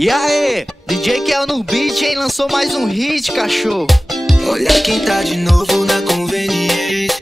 E aí, DJ Kel no beat, hein? Lançou mais um hit, cachorro. Olha quem tá de novo na conveniência.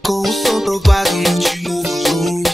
Com o som provado no último volume.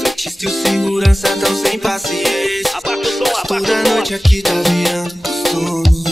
Frentista e o segurança tão sem paciência. Mas toda noite aqui tá virando costume.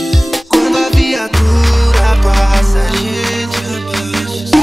Quando a viatura passa, a gente abaixa.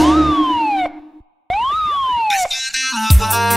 Mas quando ela vai,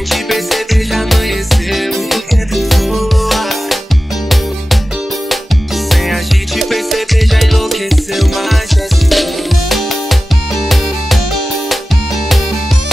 a gente perceber, já amanheceu. O tempo. Sem a gente perceber, já enlouqueceu. Mas já se.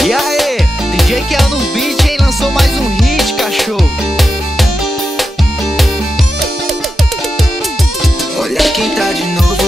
E aí, DJ Kel no beat, hein? Lançou mais um hit, cachorro. Olha quem tá de novo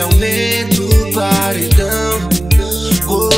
aumenta o paredão. Oh,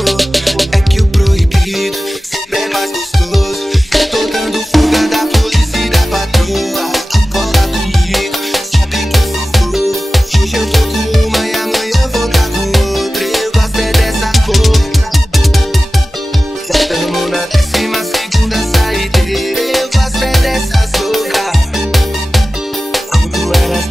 é que o proibido sempre é mais gostoso. Eu tô dando fuga da polícia e da patroa. Cola comigo, sabe que eu sou Hoje eu tô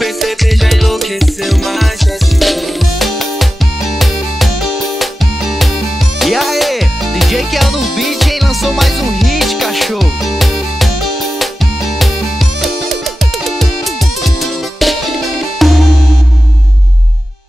perceber, já enlouqueceu Mas já se foi E aí, DJ Kel no beat, hein? Lançou mais um hit.